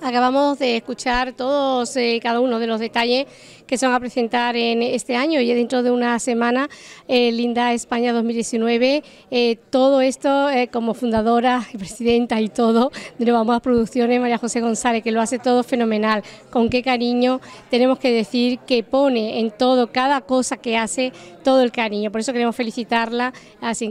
Acabamos de escuchar todos eh, cada uno de los detalles que se van a presentar en este año y dentro de una semana, eh, Linda España 2019. Eh, todo esto como fundadora presidenta y todo de Nueva Producciones, María José González, que lo hace todo fenomenal. Con qué cariño tenemos que decir que pone en todo, cada cosa que hace, todo el cariño. Por eso queremos felicitarla. Así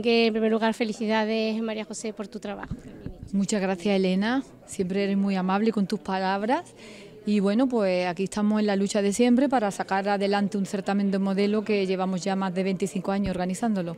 que, en primer lugar, felicidades, María José, por tu trabajo. Muchas gracias, Elena. Siempre eres muy amable con tus palabras. Y bueno, pues aquí estamos en la lucha de siempre para sacar adelante un certamen de modelo que llevamos ya más de 25 años organizándolo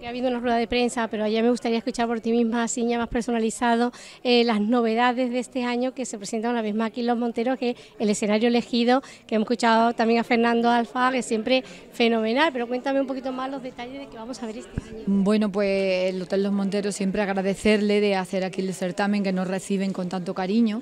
que ha habido una rueda de prensa, pero allá me gustaría escuchar por ti misma, así ya más personalizado, eh, las novedades de este año que se presentan una vez más aquí en Los Monteros, que el escenario elegido, que hemos escuchado también a Fernando Alfa, que es siempre fenomenal, pero cuéntame un poquito más los detalles de que vamos a ver este año. Bueno, pues el Hotel Los Monteros siempre agradecerle de hacer aquí el certamen que nos reciben con tanto cariño.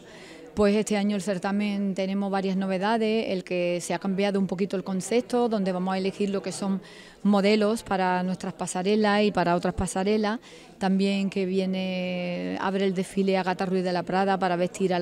Pues este año el certamen tenemos varias novedades, el que se ha cambiado un poquito el concepto, donde vamos a elegir lo que son modelos para nuestras pasarelas y para otras pasarelas. También que viene, abre el desfile Agata Ruiz de la Prada para vestir a,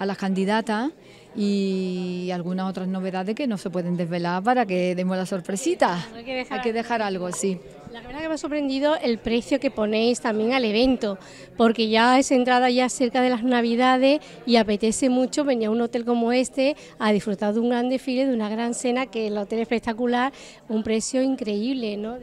las candidatas y algunas otras novedades que no se pueden desvelar para que demos la sorpresita. Hay que dejar, Hay que dejar algo, sí. La verdad que me ha sorprendido el precio que ponéis también al evento, porque ya es entrada ya cerca de las Navidades y apetece mucho venir a un hotel como este a disfrutar de un gran desfile, de una gran cena, que el hotel es espectacular, un precio increíble, ¿no?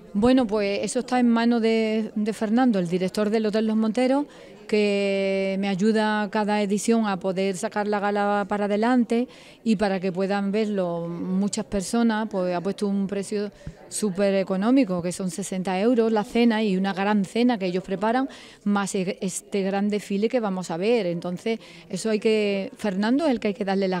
Bueno, pues eso está en manos de, de Fernando, el director del Hotel Los Monteros, que me ayuda cada edición a poder sacar la gala para adelante y para que puedan verlo muchas personas, pues ha puesto un precio súper económico, que son 60 euros la cena y una gran cena que ellos preparan, más e-, este gran desfile que vamos a ver. Entonces, eso hay que, Fernando es el que hay que darle las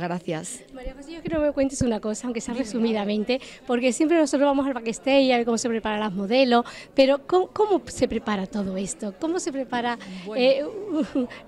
gracias. María José, yo quiero que me cuentes una cosa, aunque sea resumidamente, porque siempre nosotros vamos al backstage a ver cómo se preparan las modelos, pero ¿cómo, se prepara todo esto? ¿Cómo se prepara eh,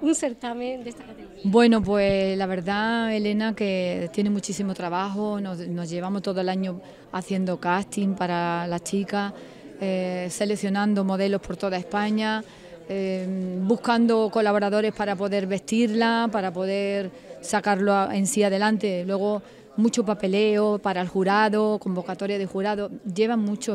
un certamen de esta categoría? Bueno, pues la verdad, Elena, que tiene muchísimo trabajo, nos, llevamos todo el año haciendo casting para las chicas, eh, seleccionando modelos por toda España, eh, buscando colaboradores para poder vestirla, para poder sacarlo en sí adelante. Luego mucho papeleo para el jurado, convocatoria de jurado, lleva mucho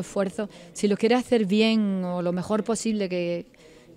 esfuerzo. Si lo quiere hacer bien o lo mejor posible que,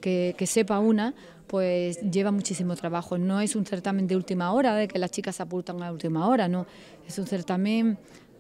que, sepa una, pues lleva muchísimo trabajo. No es un certamen de última hora, de que las chicas se apuntan a última hora, no. Es un certamen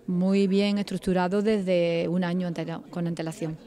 muy bien estructurado desde un año con antelación.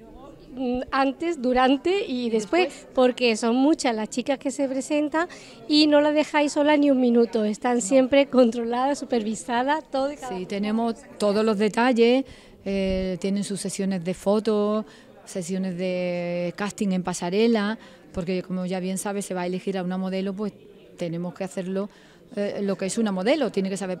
Mm, antes, durante y después, porque son muchas las chicas que se presentan y no las dejáis sola ni un minuto, están siempre controladas, supervisadas, todo. sí, tenemos todos los detalles, eh, tienen sus sesiones de fotos, sesiones de casting en pasarela, porque como ya bien sabe, se va a elegir a una modelo, pues tenemos que hacerlo eh, lo que es una modelo, tiene que saber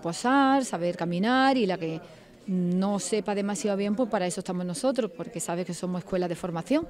posar, saber caminar y la que no sepa demasiado bien, pues para eso estamos nosotros, porque sabe que somos escuela de formación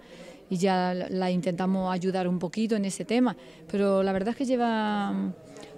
y ya la intentamos ayudar un poquito en ese tema, pero la verdad es que lleva,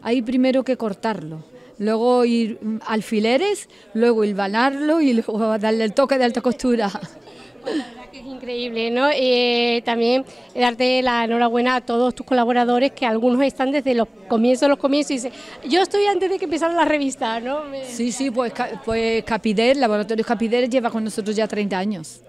hay primero que cortarlo, luego ir alfileres, luego hilvanarlo y luego darle el toque de alta costura. increíble, ¿no? Eh, también darte la enhorabuena a todos tus colaboradores, que algunos están desde los comienzos, los comienzos, y dicen, yo estoy antes de que empezara la revista, ¿no? Sí, sí, pues, pues Capider, Laboratorios Capider, lleva con nosotros ya 30 años.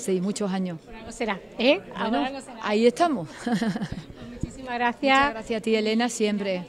Sí, muchos años. será, ¿eh? Ahí estamos. Muchísimas gracias. Muchas gracias a ti, Elena, siempre.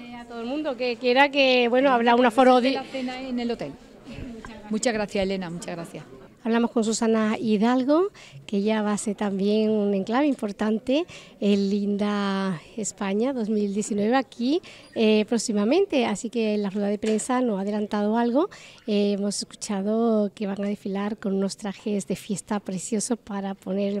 A todo el mundo que quiera que, bueno, habla una foro de... la cena en el hotel. Muchas gracias, Elena, muchas gracias. Hablamos con Susana Hidalgo, que ya va a ser también un enclave importante en Linda España 2019 aquí eh, próximamente. Así que la rueda de prensa nos ha adelantado algo. Eh, hemos escuchado que van a desfilar con unos trajes de fiesta preciosos para poner el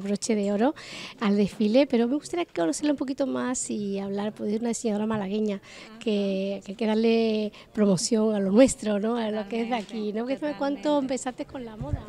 broche de oro al desfile, pero me gustaría conocerla un poquito más y hablar pues, de una señora malagueña que, que, hay que darle promoción a lo nuestro, ¿no? a lo que es de aquí. ¿no? ¿Cuánto empezaste con la moda?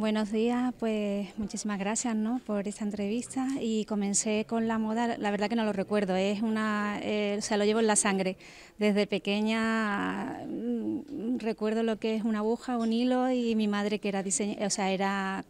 Buenos días, pues muchísimas gracias ¿no? por esta entrevista y comencé con la moda, la verdad que no lo recuerdo, es una, eh, o sea, lo llevo en la sangre. Desde pequeña mm, recuerdo lo que es una aguja, un hilo y mi madre que era diseño, o sea, era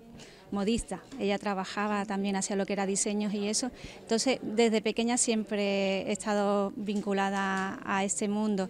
modista. Ella trabajaba también hacia lo que era diseños y eso. Entonces, desde pequeña siempre he estado vinculada a este mundo.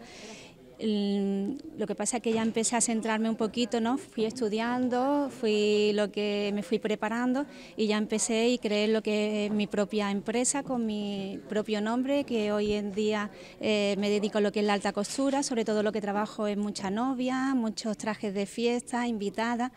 Lo que pasa es que ya empecé a centrarme un poquito, ¿no? Fui estudiando, fui lo que me fui preparando y ya empecé y creé lo que es mi propia empresa con mi propio nombre, que hoy en día eh, me dedico a lo que es la alta costura, sobre todo lo que trabajo es mucha novia, muchos trajes de fiesta, invitada.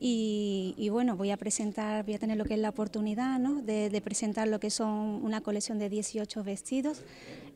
Y, bueno, voy a presentar, voy a tener lo que es la oportunidad ¿no? de, de, presentar lo que son una colección de 18 vestidos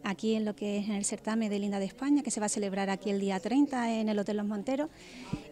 aquí en lo que es en el certamen de Linda de España, que se va a celebrar aquí el día 30 en el Hotel Los Monteros.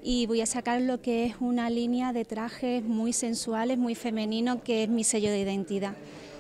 Y voy a sacar lo que es una línea de trajes muy sensuales, muy femeninos, que es mi sello de identidad.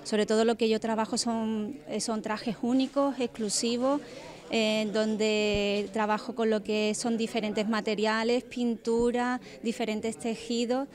Sobre todo lo que yo trabajo son, son trajes únicos, exclusivos, eh, donde trabajo con lo que son diferentes materiales, pintura, diferentes tejidos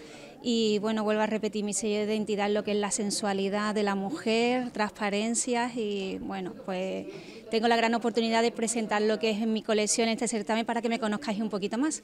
y bueno, vuelvo a repetir mi sello de identidad, lo que es la sensualidad de la mujer, transparencias y bueno, pues tengo la gran oportunidad de presentar lo que es en mi colección este certamen para que me conozcáis un poquito más.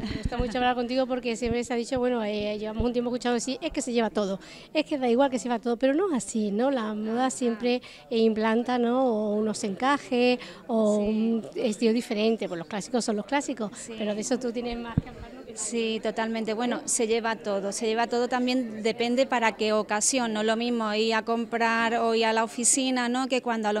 Me gusta mucho hablar contigo porque siempre se ha dicho, bueno, eh, llevamos un tiempo escuchando decir, es que se lleva todo, es que da igual que se lleva todo, pero no es así, ¿no? La moda siempre implanta, ¿no? unos encajes o un estilo diferente, pues los clásicos son los clásicos, pero de eso tú tienes más que hablar. Sí, totalmente. Bueno, se lleva todo. Se lleva todo también, depende para qué ocasión. No lo mismo ir a comprar ir a la oficina, ¿no? Que cuando a lo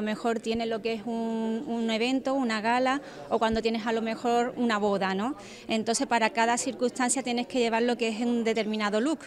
mejor tienes lo que es un, un evento, una gala, o cuando tienes a lo mejor una boda, ¿no? Entonces, para cada circunstancia tienes que llevar lo que es un determinado look.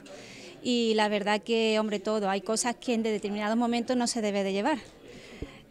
Y la verdad que, hombre, todo. Hay cosas que en determinados momentos no se debe de llevar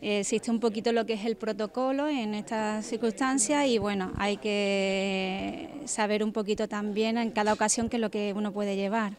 existe un poquito lo que es el protocolo en estas circunstancias y bueno, hay que saber un poquito también en cada ocasión qué es lo que uno puede llevar.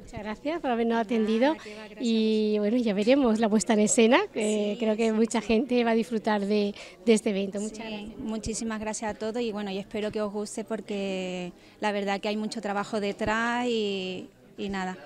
Muchas gracias por habernos atendido y bueno, ya veremos la puesta en escena, que creo que mucha gente va a disfrutar de, este evento. Muchas gracias. Muchísimas gracias a todos y bueno, y espero que os guste porque la verdad que hay mucho trabajo detrás y, y nada,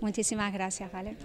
muchísimas gracias, ¿vale?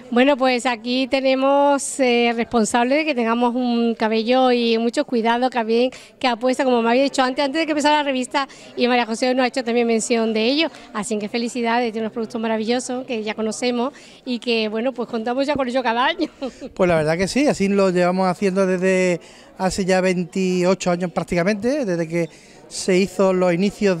Bueno, pues aquí tenemos eh, responsable de que tengamos un cabello y mucho cuidado, que que apuesta, como me había dicho antes, antes de que empezara la revista, y María José nos ha hecho también mención de ello. Así que felicidades, tiene unos productos maravillosos que ya conocemos y que, bueno, pues contamos ya con ello cada año. Pues la verdad que sí, así lo llevamos haciendo desde hace ya 28 años prácticamente, desde que se hizo los inicios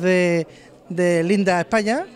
de, Linda España.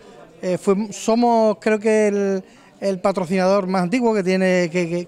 Eh, somos, creo que el el patrocinador más antiguo que tiene que,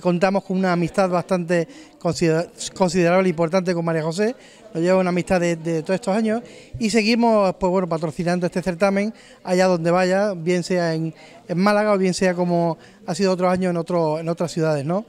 contamos con una amistad bastante considerable e importante con María José, nos lleva una amistad de, todos estos años y seguimos pues bueno patrocinando este certamen allá donde vaya, bien sea en, Málaga o bien sea como ha sido otros años en otro, en otras ciudades, ¿no?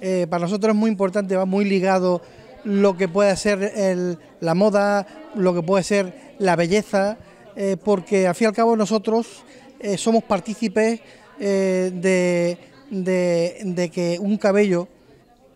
Eh, para nosotros es muy importante, va muy ligado lo que puede ser la moda, lo que puede ser la belleza, eh, porque al fin y al cabo nosotros eh, somos partícipes eh, de, que un cabello,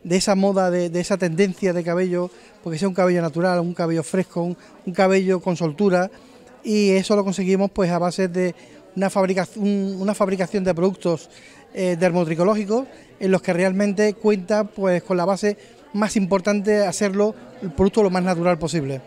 de esa moda, de, esa tendencia de cabello, porque sea un cabello natural, un cabello fresco, un, cabello con soltura, y eso lo conseguimos pues a base de una fabricación, una fabricación de productos eh, dermotricológicos en los que realmente cuenta pues con la base más importante hacerlo el producto lo más natural posible.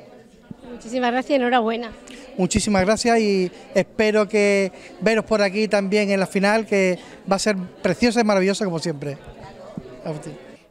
Muchísimas gracias, enhorabuena. Muchísimas gracias y espero que veros por aquí también en la final, que va a ser preciosa y maravillosa como siempre.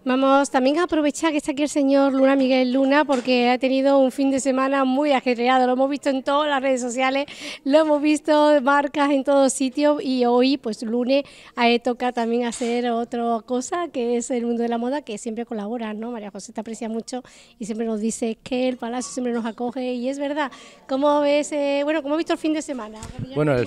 Vamos también a aprovechar que está aquí el señor Luna Miguel Luna porque ha tenido un fin de semana muy ajetreado. Lo hemos visto en todas las redes sociales, lo hemos visto marcas en todos sitios y hoy, pues lunes, a él toca también hacer otra cosa que es el mundo de la moda que siempre colabora, ¿no? María José te aprecia mucho y siempre nos dice que el Palacio siempre nos acoge y es verdad. ¿Cómo ves, eh, bueno, cómo has visto el fin de semana? Bueno, el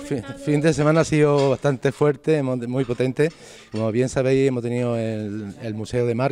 fin, de semana ha sido bastante fuerte, muy potente. Como bien sabéis, hemos tenido el, el Museo de Mar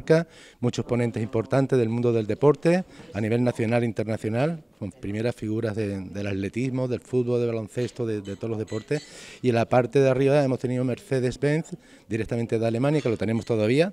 muchos ponentes importantes del mundo del deporte a nivel nacional e internacional, con primeras figuras del atletismo, del fútbol, del baloncesto, de, todos los deportes. Y en la parte de arriba hemos tenido Mercedes-Benz, directamente de Alemania, que lo tenemos todavía.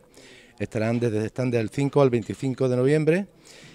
Estarán desde están del 5 al 25 de noviembre.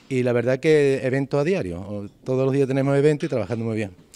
Y la verdad que evento a diario. Todos los días tenemos eventos y trabajando muy bien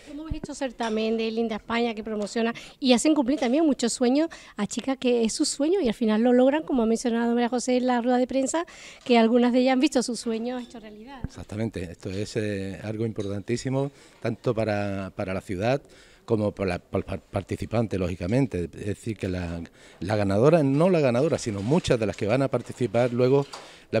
hemos visto certamen de Linda España que promociona y hacen cumplir también muchos sueños a chicas que es su sueño y al final lo logran, como ha mencionado María José en la rueda de prensa, que algunas de ellas han visto sus sueños hecho realidad. Exactamente, esto es eh, algo importantísimo tanto para, para la ciudad como por la, participante, lógicamente. Es decir, que la, ganadora, no la ganadora, sino muchas de las que van a participar luego la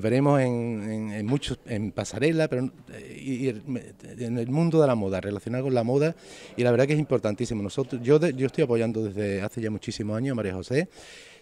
veremos en, muchos en pasarela pero y, en el mundo de la moda relacionado con la moda y la verdad que es importantísimo nosotros yo yo estoy apoyando desde hace ya muchísimos años a María José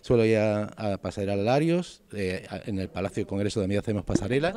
suelo ir a, a pasarela Larios, eh, en el Palacio de Congreso también hacemos pasarela.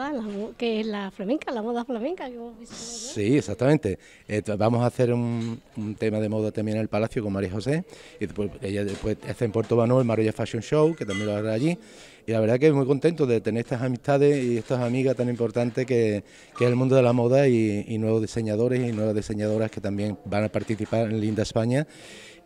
Que es la flamenca, la moda flamenca. sí, exactamente. Eh, vamos a hacer un, tema de moda también en el Palacio con María José, y después, ella después está en Puerto Banús el Maroya Fashion Show, que también lo hará allí. Y la verdad que muy contento de tener estas amistades y estas amigas tan importantes que, que es el mundo de la moda y, y nuevos diseñadores y nuevas diseñadoras que también van a participar en Linda España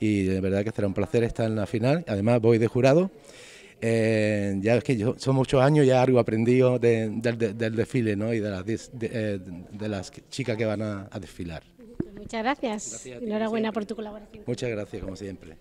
y de verdad que será un placer estar en la final. Además voy de jurado. Eh, ya es que yo, son muchos años ya algo aprendido del, desfile ¿no? y de las, eh, de, las chicas que van a, desfilar. Muchas gracias. Enhorabuena por tu colaboración. Muchas gracias, como siempre.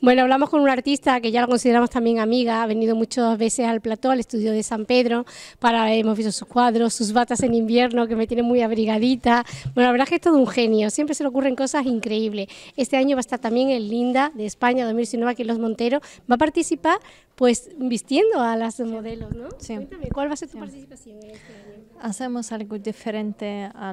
Bueno, hablamos con una artista que ya la consideramos también amiga, ha venido muchas veces al plató, al estudio de San Pedro, para hemos visto sus cuadros, sus batas en invierno, que me tiene muy abrigadita. Bueno, la verdad es que es todo un genio, siempre se le ocurren cosas increíbles. Este año va a estar también el Linda de España 2019 aquí en Los Monteros, va a participar pues vistiendo a las modelos, ¿no? Sí. Cuéntame, ¿cuál va a ser tu participación en este año? Hacemos algo diferente a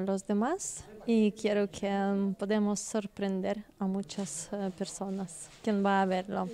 los demás y quiero que um, podamos sorprender a muchas uh, personas quien va a verlo.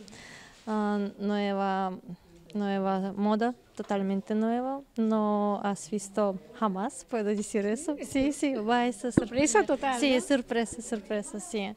Uh, nueva, nueva moda, totalmente nueva. No has visto jamás, puedo decir eso. Sí, sí, va a ser sorpresa total. Sí, sorpresa, sorpresa, sí.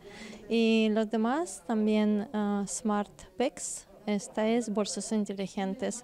Y los demás también uh, Smart Picks. Esta es bolsas inteligentes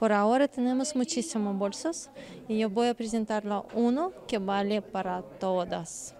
por ahora tenemos muchísimos bolsos y yo voy a presentarlo uno que vale para todas.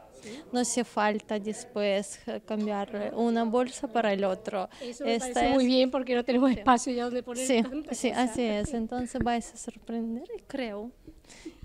No hace falta después cambiar una bolsa para el otro. Eso me parece muy bien porque no tenemos espacio ya donde poner Sí, sí así es. Entonces vais a sorprender creo,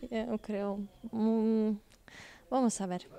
yo creo. Mm, vamos a ver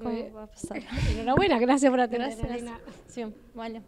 cómo va a pasar. Enhorabuena, gracias por atender. Gracias. Sí, vale.